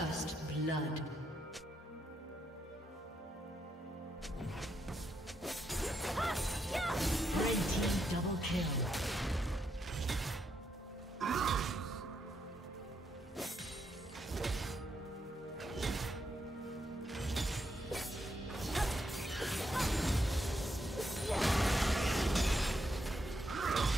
First blood.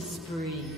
Spree.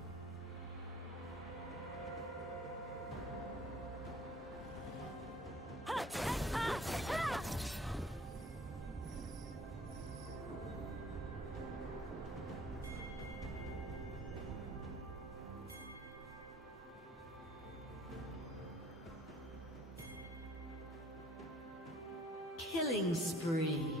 Killing spree.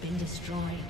Been destroyed.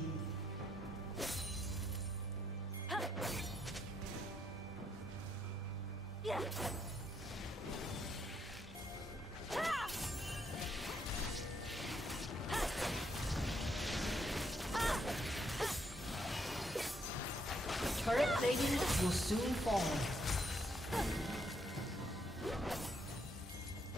will soon fall.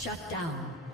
Shut down.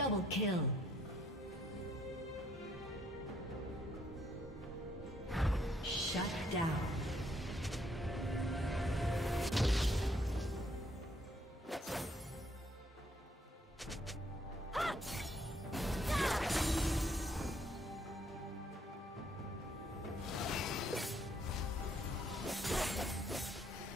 Double kill.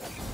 you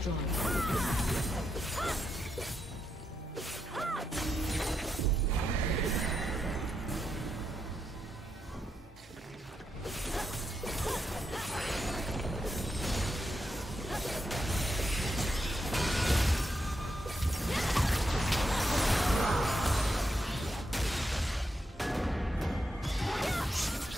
destroyed.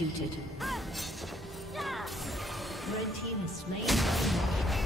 Executed. Red team is slain.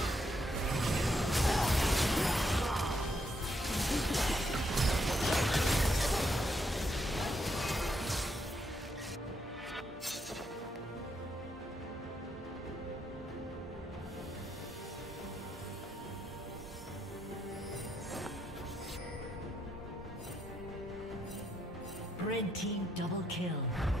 Team double kill.